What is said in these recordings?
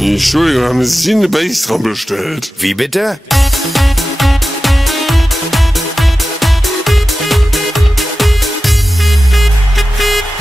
Entschuldigung, haben Sie eine Bassdrum bestellt? Wie bitte?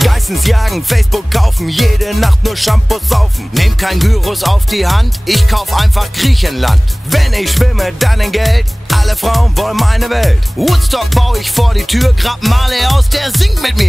Geissens jagen, Facebook kaufen, jede Nacht nur Shampoo saufen. Nehm kein Gyrus auf die Hand, ich kauf einfach Griechenland. Wenn ich schwimme, dann in Geld, alle Frauen wollen meine Welt. Woodstock baue ich vor die Tür, grab Marley aus, der singt mit mir.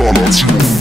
Galaxy.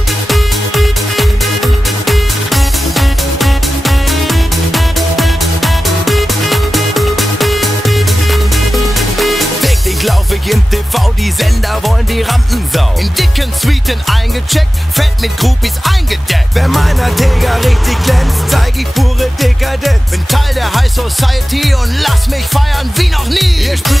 Ich im TV, die Sender wollen die Rampensau. In dicken Suiten eingecheckt, fett mit Groupies eingedeckt. Wenn meiner Tiger richtig glänzt, zeig ich pure Dekadenz. Bin Teil der High Society und lass mich feiern wie noch nie. Ihr spürt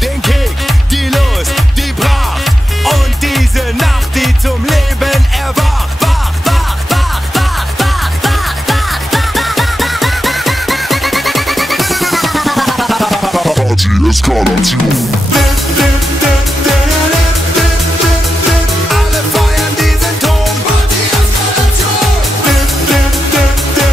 den Kick, die Lust, die Pracht und diese Nacht, die zum Leben erwacht. Wach, wach, wach, wach, wach,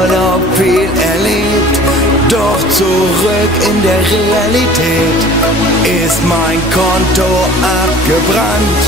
Urlaub viel erlebt, doch zurück in der Realität ist mein Konto abgebrannt.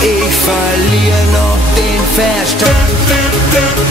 Ich verliere noch den Verstand.